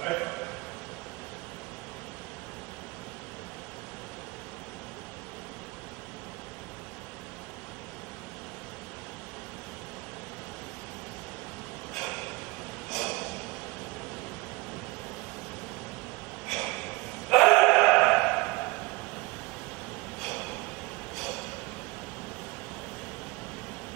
Right?